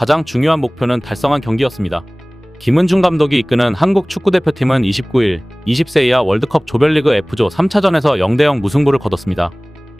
가장 중요한 목표는 달성한 경기였습니다. 김은중 감독이 이끄는 한국 축구대표팀은 29일 20세 이하 월드컵 조별리그 F조 3차전에서 0대0 무승부를 거뒀습니다.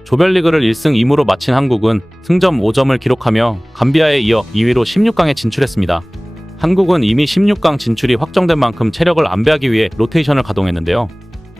조별리그를 1승 2무로 마친 한국은 승점 5점을 기록하며 감비아에 이어 2위로 16강에 진출했습니다. 한국은 이미 16강 진출이 확정된 만큼 체력을 안배하기 위해 로테이션을 가동했는데요.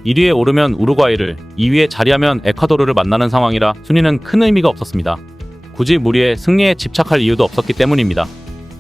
1위에 오르면 우루과이를, 2위에 자리하면 에콰도르를 만나는 상황이라 순위는 큰 의미가 없었습니다. 굳이 무리해 승리에 집착할 이유도 없었기 때문입니다.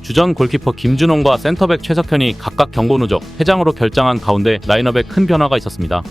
주전 골키퍼 김준홍과 센터백 최석현이 각각 경고 누적, 퇴장으로 결정한 가운데 라인업에 큰 변화가 있었습니다.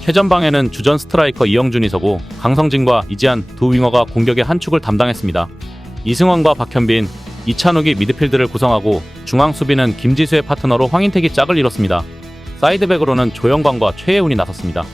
최전방에는 주전 스트라이커 이영준이 서고 강성진과 이지한 두 윙어가 공격의 한 축을 담당했습니다. 이승원과 박현빈, 이찬욱이 미드필드를 구성하고 중앙 수비는 김지수의 파트너로 황인택이 짝을 이뤘습니다. 사이드백으로는 조영광과 최혜운이 나섰습니다.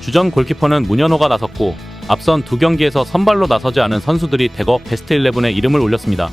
주전 골키퍼는 문현호가 나섰고 앞선 두 경기에서 선발로 나서지 않은 선수들이 대거 베스트 11에 이름을 올렸습니다.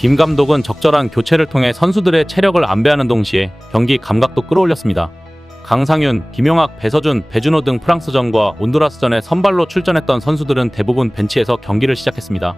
김 감독은 적절한 교체를 통해 선수들의 체력을 안배하는 동시에 경기 감각도 끌어올렸습니다. 강상윤, 김용학, 배서준, 배준호 등 프랑스전과 온두라스전에 선발로 출전했던 선수들은 대부분 벤치에서 경기를 시작했습니다.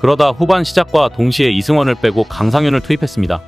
그러다 후반 시작과 동시에 이승원을 빼고 강상윤을 투입했습니다.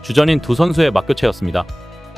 주전인 두 선수의 맞교체였습니다.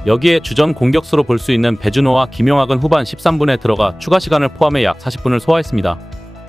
여기에 주전 공격수로 볼 수 있는 배준호와 김용학은 후반 13분에 들어가 추가 시간을 포함해 약 40분을 소화했습니다.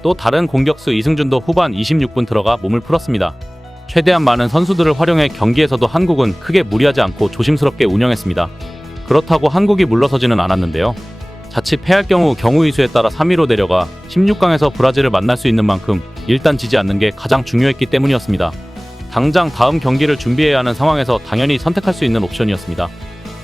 또 다른 공격수 이승준도 후반 26분 들어가 몸을 풀었습니다. 최대한 많은 선수들을 활용해 경기에서도 한국은 크게 무리하지 않고 조심스럽게 운영했습니다. 그렇다고 한국이 물러서지는 않았는데요. 자칫 패할 경우 경우 이수에 따라 3위로 내려가 16강에서 브라질을 만날 수 있는 만큼 일단 지지 않는 게 가장 중요했기 때문이었습니다. 당장 다음 경기를 준비해야 하는 상황에서 당연히 선택할 수 있는 옵션이었습니다.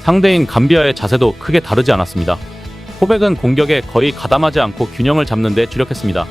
상대인 감비아의 자세도 크게 다르지 않았습니다. 호백은 공격에 거의 가담하지 않고 균형을 잡는 데 주력했습니다.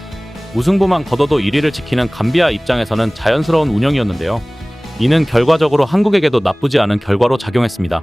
우승부만 거둬도 1위를 지키는 감비아 입장에서는 자연스러운 운영이었는데요. 이는 결과적으로 한국에게도 나쁘지 않은 결과로 작용했습니다.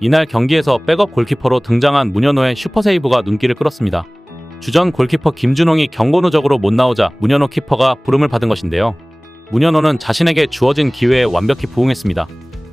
이날 경기에서 백업 골키퍼로 등장한 문현호의 슈퍼세이브가 눈길을 끌었습니다. 주전 골키퍼 김준홍이 경고 누적으로 못 나오자 문현호 키퍼가 부름을 받은 것인데요. 문현호는 자신에게 주어진 기회에 완벽히 부응했습니다.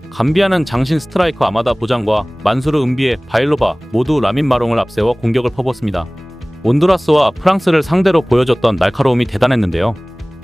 감비아는 장신 스트라이커 아마다 보장과 만수르 은비의 바일로바 모두 라민 마롱을 앞세워 공격을 퍼부었습니다. 온두라스와 프랑스를 상대로 보여줬던 날카로움이 대단했는데요.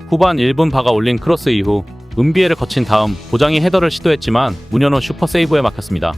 후반 1분 박아 올린 크로스 이후 은비에를 거친 다음 보장이 헤더를 시도했지만 문현호 슈퍼 세이브에 막혔습니다.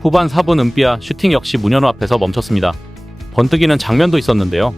후반 4분 은비아 슈팅 역시 문현호 앞에서 멈췄습니다. 번뜩이는 장면도 있었는데요.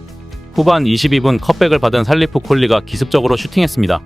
후반 22분 컵백을 받은 살리프 콜리가 기습적으로 슈팅했습니다.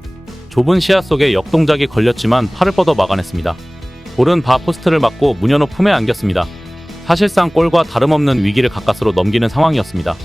좁은 시야 속에 역동작이 걸렸지만 팔을 뻗어 막아냈습니다. 볼은 바 포스트를 맞고 문현호 품에 안겼습니다. 사실상 골과 다름없는 위기를 가까스로 넘기는 상황이었습니다.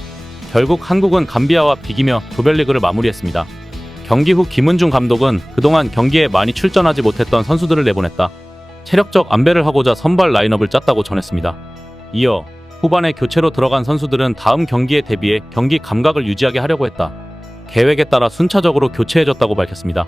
결국 한국은 감비아와 비기며 조별리그를 마무리했습니다. 경기 후 김은중 감독은 그동안 경기에 많이 출전하지 못했던 선수들을 내보냈다. 체력적 안배를 하고자 선발 라인업을 짰다고 전했습니다. 이어 후반에 교체로 들어간 선수들은 다음 경기에 대비해 경기 감각을 유지하게 하려고 했다. 계획에 따라 순차적으로 교체해줬다고 밝혔습니다.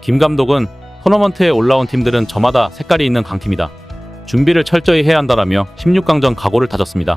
김 감독은 토너먼트에 올라온 팀들은 저마다 색깔이 있는 강팀이다. 준비를 철저히 해야 한다라며 16강전 각오를 다졌습니다.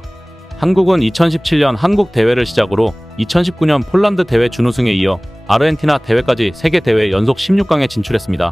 한국은 2017년 한국 대회를 시작으로 2019년 폴란드 대회 준우승에 이어 아르헨티나 대회까지 세계 대회 연속 16강에 진출했습니다.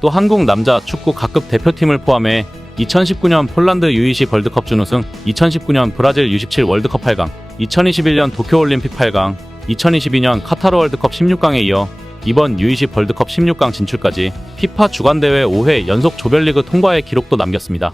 또 한국 남자 축구 각급 대표팀을 포함해 2019년 폴란드 UEC 월드컵 준우승, 2019년 브라질 U17 월드컵 8강, 2021년 도쿄올림픽 8강, 2022년 카타르 월드컵 16강에 이어 이번 UEC 월드컵 16강 진출까지 피파 주간대회 5회 연속 조별리그 통과의 기록도 남겼습니다.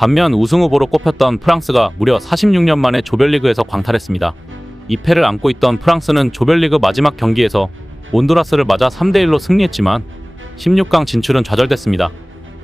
반면 우승 후보로 꼽혔던 프랑스가 무려 46년 만에 조별리그에서 광탈했습니다. 2패를 안고 있던 프랑스는 조별리그 마지막 경기에서 온두라스를 맞아 3대1로 승리했지만 16강 진출은 좌절됐습니다.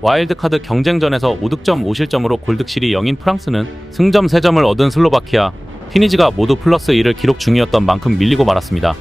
와일드카드 경쟁전에서 5득점 5실점으로 골득실이 0인 프랑스는 승점 3점을 얻은 슬로바키아, 튀니지가 모두 플러스 1을 기록 중이었던 만큼 밀리고 말았습니다.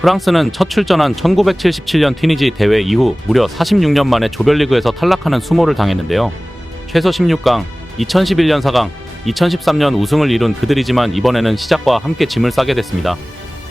프랑스는 첫 출전한 1977년 튀니지 대회 이후 무려 46년 만에 조별리그에서 탈락하는 수모를 당했는데요. 최소 16강, 2011년 4강, 2013년 우승을 이룬 그들이지만 이번에는 시작과 함께 짐을 싸게 됐습니다.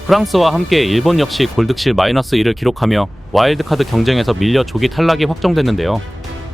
프랑스와 함께 일본 역시 골득실 마이너스 1을 기록하며 와일드카드 경쟁에서 밀려 조기 탈락이 확정됐는데요.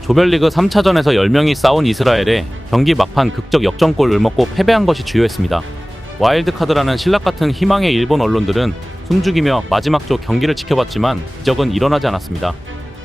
조별리그 3차전에서 10명이 싸운 이스라엘에 경기 막판 극적 역전골을 먹고 패배한 것이 주요했습니다. 와일드카드라는 신락 같은 희망의 일본 언론들은 숨죽이며 마지막 조 경기를 지켜봤지만 기적은 일어나지 않았습니다.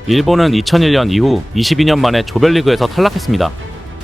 일본은 2001년 이후 22년 만에 조별리그에서 탈락했습니다.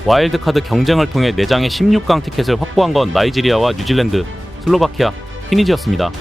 와일드카드 경쟁을 통해 4장의 16강 티켓을 확보한 건 나이지리아와 뉴질랜드, 슬로바키아, 튀니지였습니다.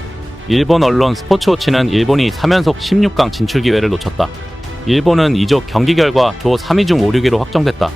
일본 언론 스포츠워치는 일본이 3연속 16강 진출 기회를 놓쳤다. 일본은 2조 경기 결과 조 3위 중 5, 6위로 확정됐다.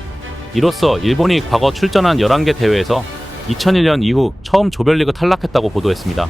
이로써 일본이 과거 출전한 11개 대회에서 2001년 이후 처음 조별리그 탈락했다고 보도했습니다.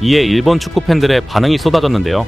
이에 일본 축구 팬들의 반응이 쏟아졌는데요.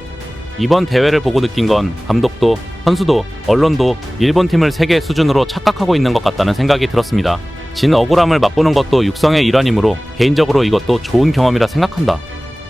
이번 대회를 보고 느낀 건 감독도 선수도 언론도 일본 팀을 세계 수준으로 착각하고 있는 것 같다는 생각이 들었습니다. 진 억울함을 맛보는 것도 육성의 일환이므로 개인적으로 이것도 좋은 경험이라 생각한다.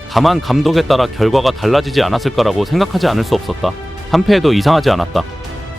다만 감독에 따라 결과가 달라지지 않았을 거라고 생각하지 않을 수 없었다. 3패에도 이상하지 않았다.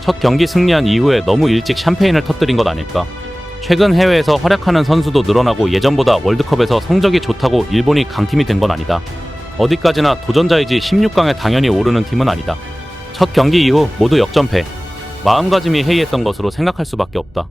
첫 경기 승리한 이후에 너무 일찍 샴페인을 터뜨린 것 아닐까. 최근 해외에서 활약하는 선수도 늘어나고 예전보다 월드컵에서 성적이 좋다고 일본이 강팀이 된 건 아니다. 어디까지나 도전자이지 16강에 당연히 오르는 팀은 아니다. 첫 경기 이후 모두 역전패. 마음가짐이 해이했던 것으로 생각할 수밖에 없다.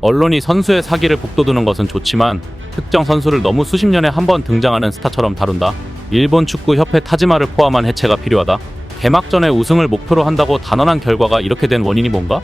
언론이 선수의 사기를 복도두는 것은 좋지만 특정 선수를 너무 수십 년에 한 번 등장하는 스타처럼 다룬다. 일본 축구 협회 타지마를 포함한 해체가 필요하다. 개막전에 우승을 목표로 한다고 단언한 결과가 이렇게 된 원인이 뭔가?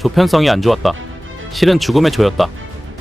조편성이 안 좋았다. 실은 죽음의 조였다.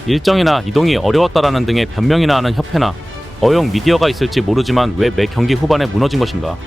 일정이나 이동이 어려웠다라는 등의 변명이나 하는 협회나 어용 미디어가 있을지 모르지만 왜 매 경기 후반에 무너진 것인가?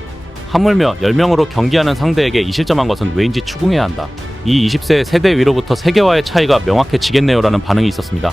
하물며 10명으로 경기하는 상대에게 이 실점한 것은 왜인지 추궁해야 한다. 이 20세 세대 위로부터 세계와의 차이가 명확해지겠네요라는 반응이 있었습니다.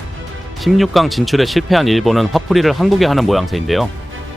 16강 진출에 실패한 일본은 화풀이를 한국에 하는 모양새인데요.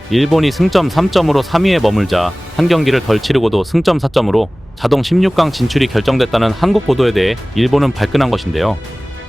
일본이 승점 3점으로 3위에 머물자 한 경기를 덜 치르고도 승점 4점으로 자동 16강 진출이 결정됐다는 한국 보도에 대해 일본은 발끈한 것인데요.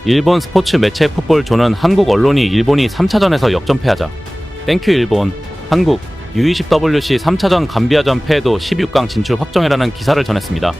일본 스포츠 매체 풋볼조는 한국 언론이 일본이 3차전에서 역전패하자 땡큐 일본, 한국, U20WC 3차전 감비아전 패에도 16강 진출 확정이라는 기사를 전했습니다.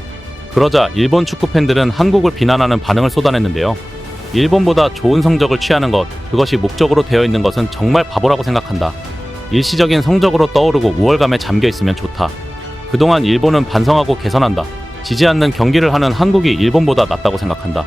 그러자 일본 축구 팬들은 한국을 비난하는 반응을 쏟아냈는데요. 일본보다 좋은 성적을 취하는 것, 그것이 목적으로 되어 있는 것은 정말 바보라고 생각한다. 일시적인 성적으로 떠오르고 우월감에 잠겨 있으면 좋다. 그동안 일본은 반성하고 개선한다. 지지 않는 경기를 하는 한국이 일본보다 낫다고 생각한다.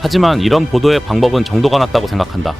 하지만 이런 보도의 방법은 정도가 낮다고 생각한다.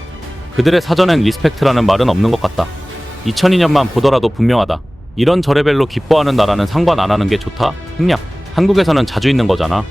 그들의 사전엔 리스펙트라는 말은 없는 것 같다. 2002년만 보더라도 분명하다. 이런 저레벨로 기뻐하는 나라는 상관 안 하는 게 좋다? 흥략. 한국에서는 자주 있는 거잖아.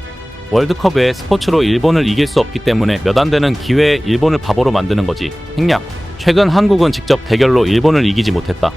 월드컵 외에 스포츠로 일본을 이길 수 없기 때문에 몇 안 되는 기회에 일본을 바보로 만드는 거지. 행략. 최근 한국은 직접 대결로 일본을 이기지 못했다.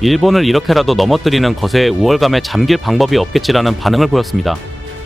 일본을 이렇게라도 넘어뜨리는 것에 우월감에 잠길 방법이 없겠지라는 반응을 보였습니다.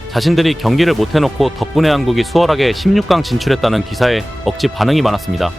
자신들이 경기를 못 해놓고 덕분에 한국이 수월하게 16강 진출했다는 기사에 억지 반응이 많았습니다.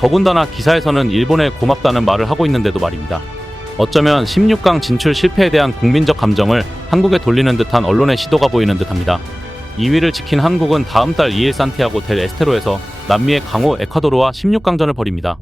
더군다나 기사에서는 일본에 고맙다는 말을 하고 있는데도 말입니다. 어쩌면 16강 진출 실패에 대한 국민적 감정을 한국에 돌리는 듯한 언론의 시도가 보이는 듯합니다. 2위를 지킨 한국은 다음 달 2일 산티아고 델 에스테로에서 남미의 강호 에콰도르와 16강전을 벌입니다.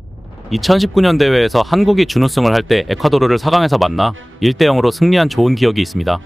2019년 대회에서 한국이 준우승을 할 때 에콰도르를 4강에서 만나 1대 0으로 승리한 좋은 기억이 있습니다.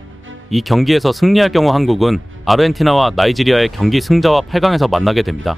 이 경기에서 승리할 경우 한국은 아르헨티나와 나이지리아의 경기 승자와 8강에서 만나게 됩니다.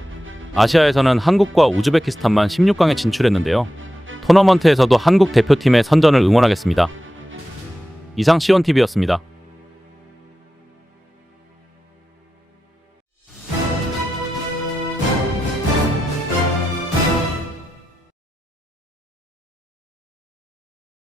아시아에서는 한국과 우즈베키스탄만 16강에 진출했는데요. 토너먼트에서도 한국 대표팀의 선전을 응원하겠습니다. 이상 시온TV였습니다.